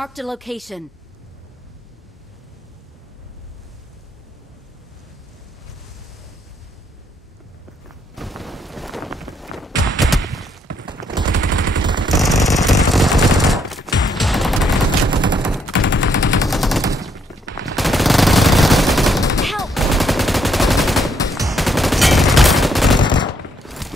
Marked a location.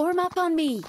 Form up on me.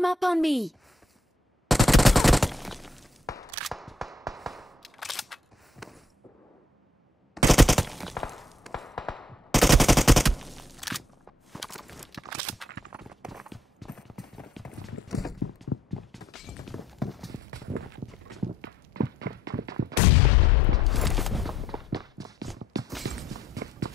Form up on me.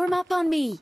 Form up on me.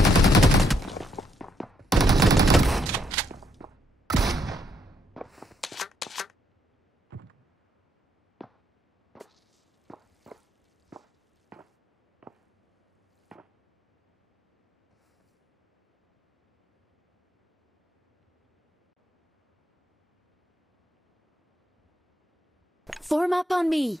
Form up on me.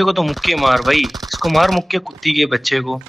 बच्चे को तो मुक्के मार भाई। इसको मार मुक्के कुत्ती के बच्चे को।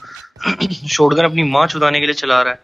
शोटगन अपनी माँ चुदाने के लिए चला रहा है।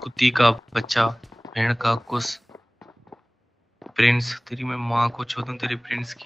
कुत्ती का बच्चा भेड़ का कुछ प्रिंस, तेरी मैं माँ को छोड़ दूँ तेरे प्रिंस की।